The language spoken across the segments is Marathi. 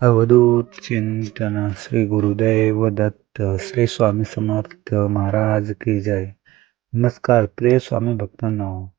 अवधूत चिंतन श्री गुरुदेव दत्त श्री स्वामी समर्थ महाराज की जय. नमस्कार प्रिय स्वामी भक्तांनो.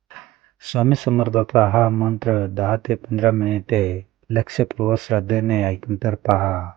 स्वामी समर्थाचा हा मंत्र दहा ते पंधरा मिनिटे लक्षपूर्वक श्रद्धेने ऐकून तर पहा.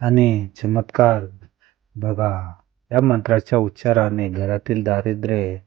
आणि चमत्कार बघा या मंत्राच्या उच्चाराने घरातील दारिद्र्य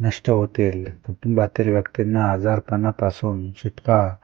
नष्ट होतील कुटुंबातील व्यक्तींना आजारपणापासून सुटका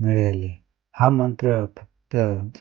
मिळेल. हा मंत्र फक्त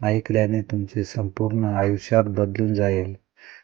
ऐकल्याने तुमचे संपूर्ण आयुष्यात बदलून जाईल.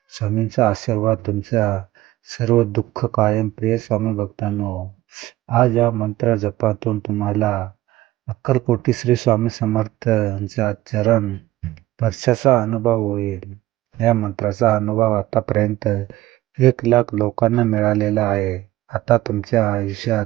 स्वामींचा आशीर्वाद तुमच्या सर्व दुःख कायम प्रिय स्वामी भक्तांनो आज या मंत्र जपातून तुम्हाला अक्कलकोटी श्री स्वामी समर्थांचा चरण स्पर्शाचा अनुभव होईल. या मंत्राचा अनुभव आतापर्यंत एक लाख लोकांना मिळालेला आहे. आता तुमच्या आयुष्यात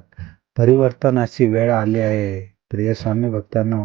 परिवर्तनाची वेळ आली आहे. प्रिय स्वामी भक्तांनो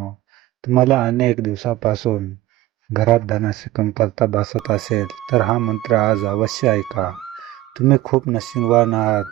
तुम्हाला अनेक दिवसापासून घरात धनाची कमतरता भासत असेल तर हा मंत्र आज अवश्य ऐका. तुम्ही खूप नशीबवान आहात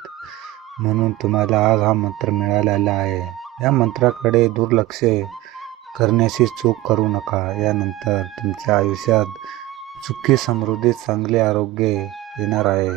म्हणून तुम्हाला आज हा मंत्र मिळालेला आहे. या मंत्राकडे दुर्लक्ष करण्याची चूक करू नका. यानंतर तुमच्या आयुष्यात सुखी समृद्धी चांगले आरोग्य येणार आहे.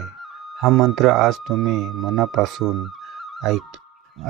हा मंत्र आज तुम्ही मनापासून ऐक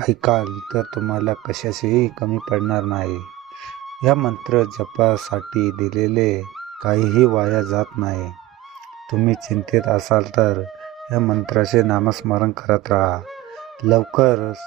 ऐकाल तर तुम्हाला कशाचीही कमी पडणार नाही. या मंत्र जपासाठी दिलेले काहीही वाया जात नाही. तुम्ही चिंतित असाल तर या मंत्राचे नामस्मरण करत राहा. लवकरच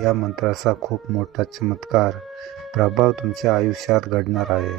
या मंत्राचा खूप मोठा चमत्कार प्रभाव तुमच्या आयुष्यात घडणार आहे.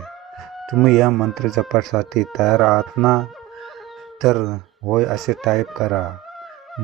तुम्ही या मंत्र जपासाठी तयार आहात ना? तर होय असे टाईप करा.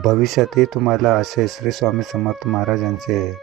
भविष्यातही तुम्हाला असे श्री स्वामी समर्थ महाराजांचे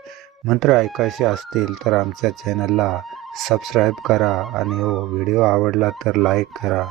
मंत्र ऐकायचे असतील तर आमच्या चॅनलला सबस्क्राईब करा आणि हो व्हिडिओ आवडला तर लाईक करा.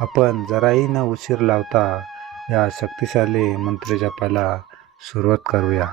आपण जराही न उशीर लावता या शक्तिशाली मंत्रजपाला सुरुवात करूया.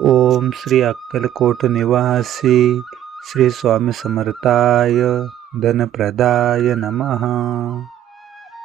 ओम श्री अक्कलकोट निवासी श्री स्वामी समर्थाय धनप्रदाय नमः.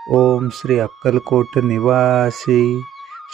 ओम श्री अक्कलकोट निवासी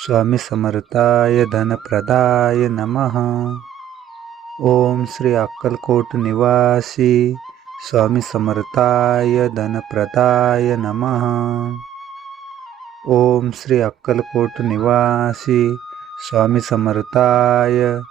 स्वामी समर्थाय धनप्रदाय नमः. ओम श्री अक्कलकोट निवासी स्वामी समर्थाय धनप्रदाय नमः। ओम श्री अक्कलकोट निवासी स्वामी समर्थाय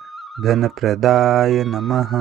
धनप्रदाय नमः।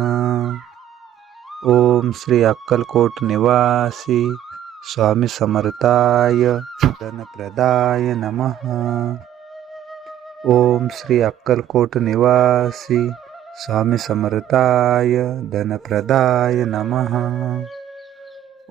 ओम श्री अक्कलकोट निवासी स्वामी समर्थाय धनप्रदाय नमः। ओम श्री अक्कलकोट निवासी स्वामी समर्थाय धनप्रदाय नमः।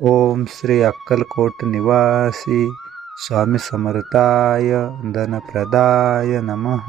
ओम श्री अक्कलकोट निवासी स्वामी समर्थाय धनप्रदाय नमः।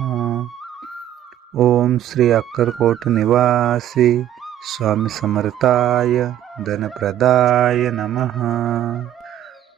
ओम श्री अक्कलकोट निवासी स्वामी समर्थाय धनप्रदाय नमः।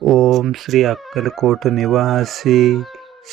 ओम श्री अक्कलकोट निवासी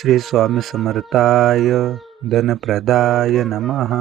श्री स्वामी समर्थाय धनप्रदाय नमः।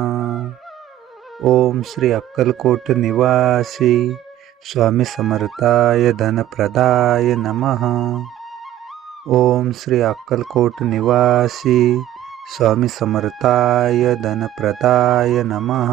ओम श्री अक्कलकोट निवासी स्वामी समर्थाय धनप्रदाय नमः। ओम श्री अक्कलकोट निवासी स्वामी समर्थाय धनप्रदाय नमः।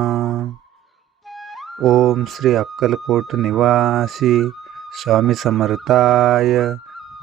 ओम श्री अक्कलकोट निवासी स्वामी समर्थाय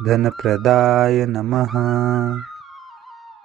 धनप्रदाय नमः।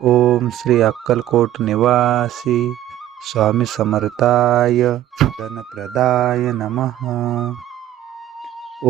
ओम श्री अक्कलकोट निवासी स्वामिसमर्थाय धनप्रदाय नमः।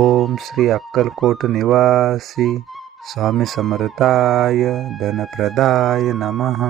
ॐ श्री अक्कलकोटनिवासी स्वामिसमर्थाय धनप्रदाय नमः।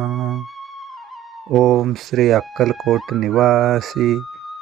ॐ श्री अक्कलकोटनिवासी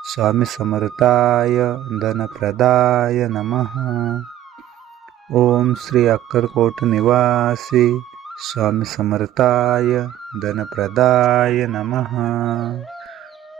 स्वामिसमर्थाय धनप्रदाय नमः। ॐ श्री अक्कलकोटनिवासी स्वामिसमर्थाय धनप्रदाय नमः।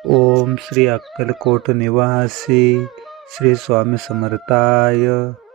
ओम श्री अक्कलकोट निवासी श्री स्वामी समर्थाय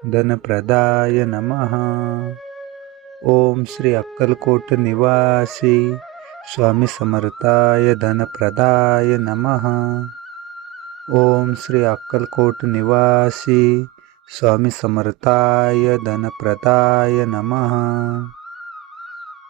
धनप्रदाय नमः। ओम श्री अक्कलकोट निवासी स्वामी समर्थाय धनप्रदाय नमः। ओम श्री अक्कलकोट निवासी स्वामी समर्थाय धनप्रदाय नमः।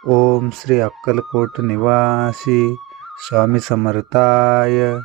ओम श्री अक्कलकोट निवासी स्वामी समर्थाय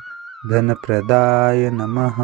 धनप्रदाय नमः।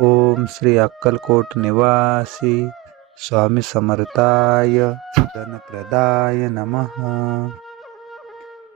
ओम श्री अक्कलकोट निवासी स्वामी समर्थाय धनप्रदाय नमः।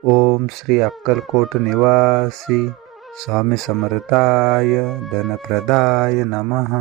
ओम श्री अक्कलकोट निवासी स्वामी समर्थाय धनप्रदाय नमः।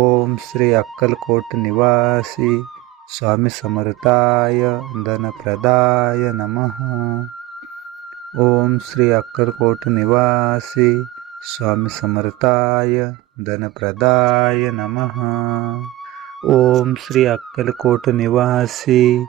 ओम श्री अक्कलकोट निवासी स्वामी समर्थाय धनप्रदाय नमः। ओम श्री अक्कलकोट निवासी स्वामी समर्थाय धनप्रदाय नमः। ओम श्री अक्कलकोट निवासी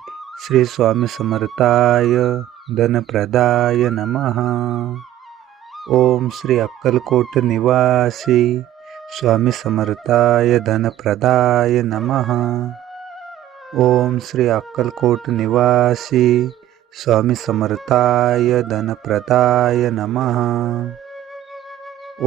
श्री स्वामी समर्थाय धनप्रदाय नमः। ओम श्री अक्कलकोट निवासी स्वामी समर्थाय धनप्रदाय नमः। ओम श्री अक्कलकोट निवासी स्वामी समर्थाय धनप्रदाय नमः।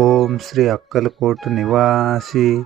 ओम श्री अक्कलकोट निवासी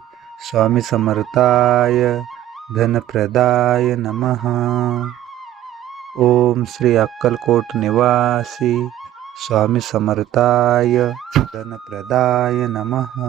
स्वामी समर्थाय धनप्रदाय नमः। ओम श्री अक्कलकोट निवासी स्वामी समर्थाय धनप्रदाय नमः।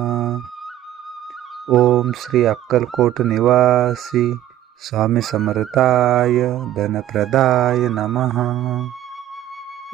ओम श्री अक्कलकोट निवासी स्वामी समर्थाय धनप्रदाय नमः।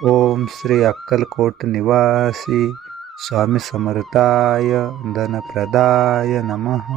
ओम श्री अक्कलकोट निवासी स्वामी समर्थाय धनप्रदाय नमः।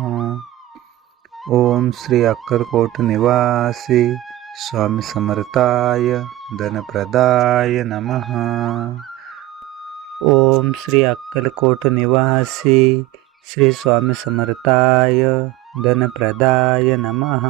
ओम श्री अक्कलकोट निवासी स्वामी समर्थाय धनप्रदाय नमः। ओम श्री अक्कलकोट निवासी श्री स्वामी समर्थाय धनप्रदाय नमः।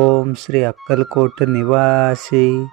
ओम श्री अक्कलकोट निवासी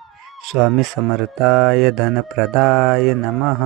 स्वामी समर्थाय धनप्रदाय नमः।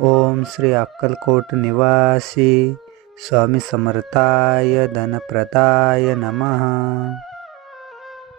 ओम श्री अक्कलकोट निवासी स्वामी समर्थाय धनप्रदाय नमः।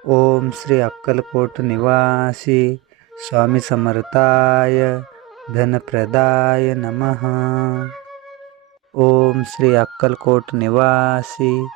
ओम श्री अक्कलकोट निवासी स्वामी समर्थाय धनप्रदाय नमः। ओम श्री अक्कलकोट निवासी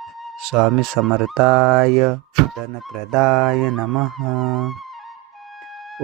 स्वामी समर्थाय धनप्रदाय नमः।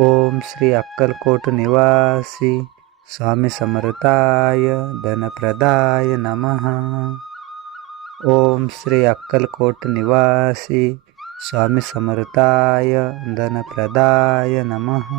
ओम श्री अक्कलकोट निवासी स्वामी समर्थाय धनप्रदाय नमः। ओम श्री अक्कलकोट निवासी स्वामी समर्थाय धनप्रदाय नमः।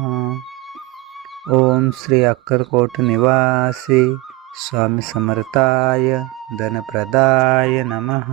ओम श्री अक्कलकोट निवासी स्वामिसमर्थाय धनप्रदाय नमः।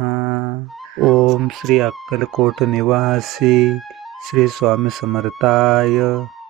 ॐ श्री अक्कलकोटनिवासी श्री स्वामी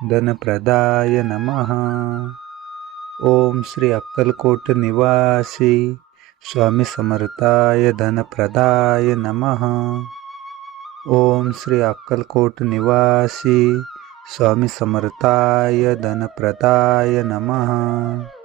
धनप्रदाय नमः। ॐ श्री अक्कलकोटनिवासी स्वामिसमर्थाय धनप्रदाय नमः। ॐ श्री अक्कलकोटनिवासी स्वामिसमर्थाय धनप्रदाय नमः।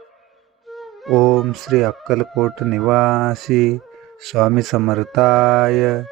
ओम श्री अक्कलकोट निवासी स्वामी समर्थाय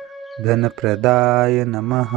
धनप्रदाय नमः।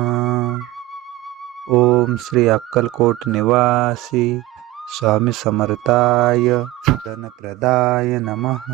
ओम श्री अक्कलकोट निवासी स्वामी समर्थाय धनप्रदाय नमः।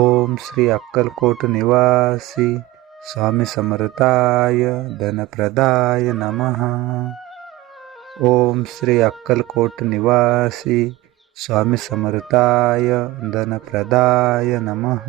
ओम श्री अक्कलकोट निवासी स्वामी समर्थाय धनप्रदाय नमः। ओम श्री अक्कलकोट निवासी स्वामी समर्थाय धनप्रदाय नमः।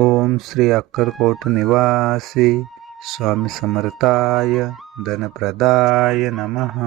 ओम श्री अक्कलकोट निवासी स्वामी समर्थाय धनप्रदाय नमः।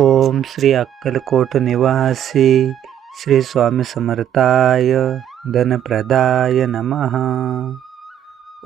ओम श्री अक्कलकोट निवासी श्री स्वामी समर्थाय धनप्रदाय नमः।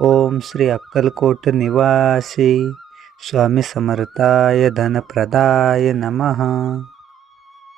ओम श्री अक्कलकोट निवासी स्वामी समर्थाय धनप्रदाय नमः।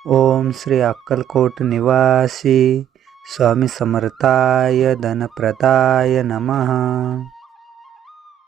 ओम श्री अक्कलकोट निवासी स्वामी समर्थाय धनप्रदाय नमः।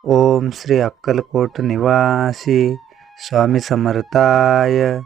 ओम श्री अक्कलकोट निवासी स्वामी समर्थाय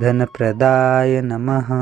धनप्रदाय नमः।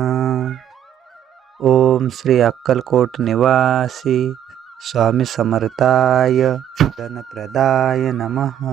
ओम श्री अक्कलकोट निवासी स्वामी समर्थाय धनप्रदाय नमः।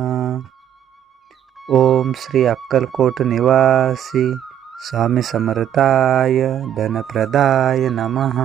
ओम श्री अक्कलकोट निवासी स्वामी समर्थाय धनप्रदाय नमः।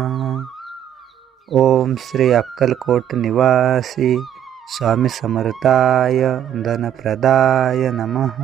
ओम श्री अक्कलकोट निवासी स्वामी समर्थाय धनप्रदाय नमः।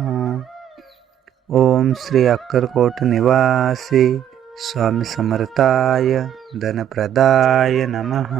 ओम श्री अक्कलकोट निवासी स्वामी समर्थाय धनप्रदाय नमः।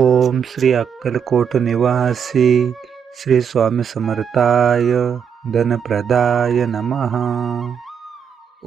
ओम श्री अक्कलकोट निवासी श्री स्वामी समर्थाय धनप्रदाय नमः।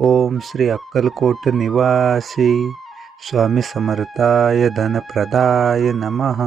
ओम श्री अक्कलकोट निवासी स्वामी समर्थाय धनप्रदाय नमः।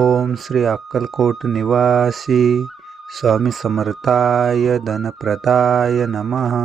ओम श्री अक्कलकोट निवासी स्वामी समर्थाय धनप्रदाय नमः।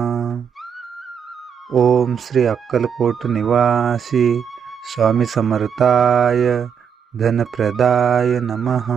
ओम श्री अक्कलकोट निवासी स्वामी समर्थाय धनप्रदाय नमः।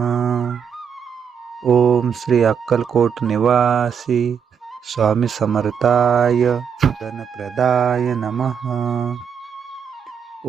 ओम श्री अक्कलकोट निवासी स्वामिसमर्थाय धनप्रदाय नमः।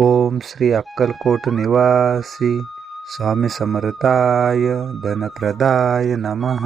ॐ श्री अक्कलकोटनिवासी स्वामिसमर्थाय धनप्रदाय नमः।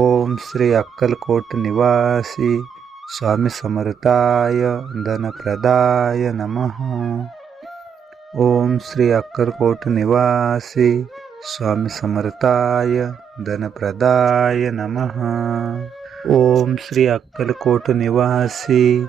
ॐ श्री अक्कलकोटनिवासी स्वामिसमर्थाय धनप्रदाय नमः। ॐ श्री अक्कलकोटनिवासी स्वामिसमर्थाय धनप्रदाय नमः। ओम श्री अक्कलकोट निवासी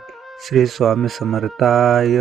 श्री स्वामी समर्थाय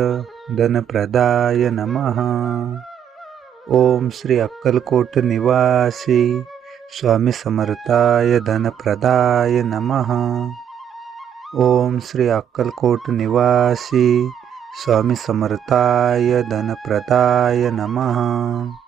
धनप्रदाय नमः। ओम श्री अक्कलकोट निवासी स्वामी समर्थाय धनप्रदाय नमः। ओम श्री अक्कलकोट निवासी स्वामी समर्थाय धनप्रदाय नमः।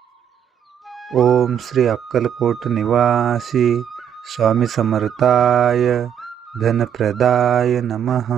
ओम श्री अक्कलकोट निवासी स्वामी समर्थाय धनप्रदाय नमः।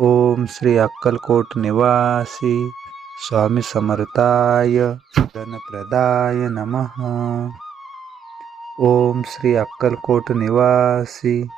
ओम श्री अक्कलकोट निवासी स्वामी समर्थाय धनप्रदाय नमः। ओम श्री अक्कलकोट निवासी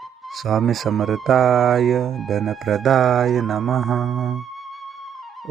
स्वामी समर्थाय धनप्रदाय नमः।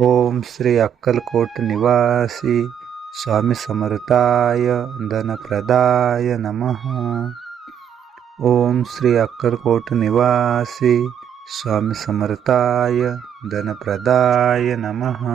ओम श्री अक्कलकोट निवासी स्वामी समर्थाय धनप्रदाय नमः। ओम श्री अक्कलकोट निवासी स्वामी समर्थाय धनप्रदाय नमः।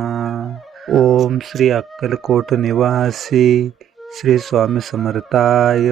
ओम श्री अक्कलकोट निवासी श्री स्वामी समर्थाय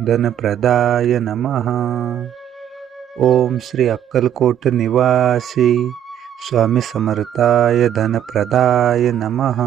धनप्रदाय नमः। ओम श्री अक्कलकोट निवासी स्वामी समर्थाय धनप्रदाय नमः।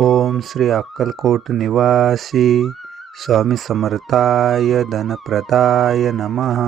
ओम श्री अक्कलकोट निवासी स्वामी समर्थाय धनप्रदाय नमः।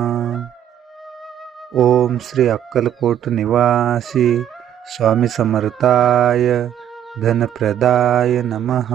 ओम श्री अक्कलकोट निवासी स्वामी समर्थाय धनप्रदाय नमः।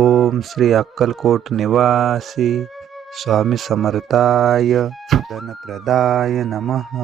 ओम श्री अक्कलकोट निवासी स्वामी समर्थाय धनप्रदाय नमः।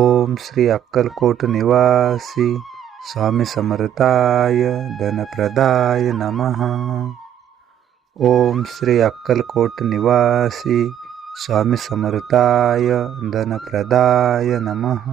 ओम श्री अक्कलकोट निवासी स्वामी समर्थाय धनप्रदाय नमः. ओम श्री अक्कलकोट निवासी स्वामी समर्थाय धनप्रदाय नमः.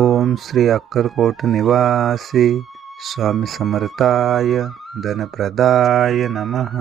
ओम श्री अक्कलकोट निवासी स्वामी समर्थाय धनप्रदाय नमः.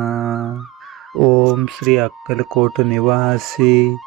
ओम श्री अक्कलकोट निवासी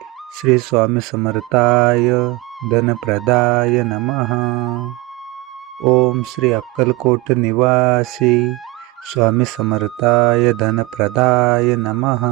श्री स्वामी समर्थाय धनप्रदाय नमः. ओम श्री अक्कलकोट निवासी स्वामी समर्थाय धनप्रदाय नमः।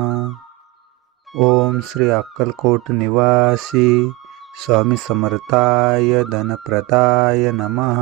ओम श्री अक्कलकोट निवासी स्वामी समर्थाय धनप्रदाय नमः।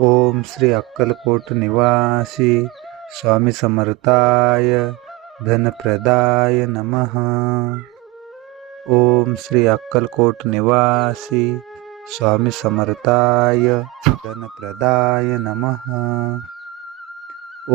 ओम श्री अक्कलकोट निवासी स्वामी समर्थाय धनप्रदाय नमः। ओम श्री अक्कलकोट निवासी स्वामी समर्थाय धनप्रदाय नमः।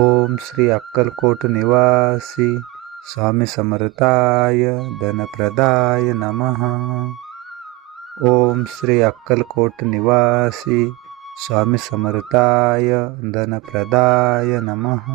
ओम श्री अक्कलकोट निवासी स्वामी समर्थाय धनप्रदाय नमः। ओम श्री अक्कलकोट निवासी स्वामी समर्थाय धनप्रदाय नमः।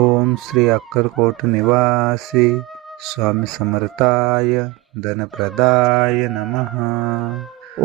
ओम श्री अक्कलकोट निवासी स्वामी समर्थाय धनप्रदाय नमः।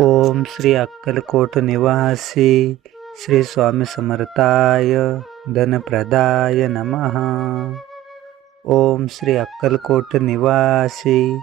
ओम श्री अक्कलकोट निवासी श्री स्वामी समर्थाय धनप्रदाय नमः। ओम श्री अक्कलकोट निवासी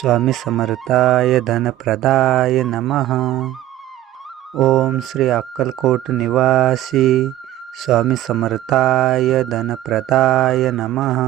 स्वामी समर्थाय धनप्रदाय नमः। ओम श्री अक्कलकोट निवासी स्वामी समर्थाय धनप्रदाय नमः।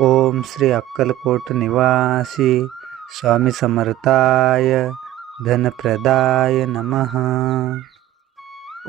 ओम श्री अक्कलकोट निवासी स्वामी समर्थाय धनप्रदाय नमः।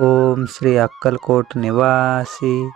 ओम श्री अक्कलकोट निवासी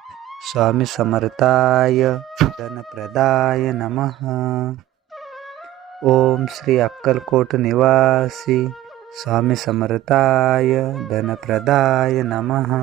स्वामी समर्थाय धनप्रदाय नमः। ओम श्री अक्कलकोट निवासी स्वामी समर्थाय धनप्रदाय नमः।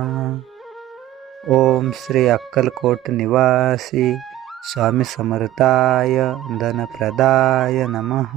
ओम श्री अक्कलकोट निवासी स्वामिसमर्थाय धनप्रदाय नमः।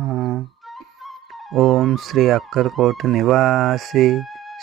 ॐ श्री अक्करकोटनिवासी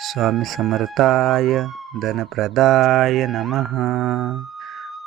स्वामिसमर्थाय धनप्रदाय नमः।